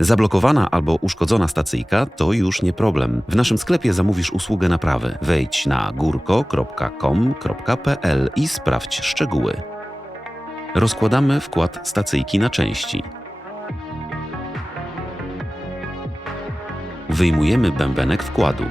Zablokowana albo uszkodzona stacyjka to już nie problem. W naszym sklepie zamówisz usługę naprawy. Wejdź na górko.com.pl i sprawdź szczegóły. Rozkładamy wkład stacyjki na części. Wyjmujemy bębenek wkładu.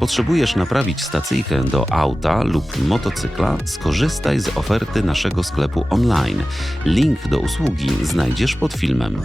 Potrzebujesz naprawić stacyjkę do auta lub motocykla? Skorzystaj z oferty naszego sklepu online. Link do usługi znajdziesz pod filmem.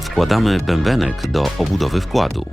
Wkładamy bębenek do obudowy wkładu.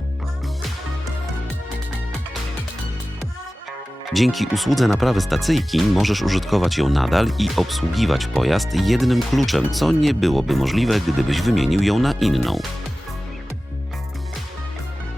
Dzięki usłudze naprawy stacyjki możesz użytkować ją nadal i obsługiwać pojazd jednym kluczem, co nie byłoby możliwe, gdybyś wymienił ją na inną.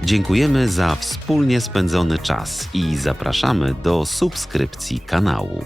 Dziękujemy za wspólnie spędzony czas i zapraszamy do subskrypcji kanału.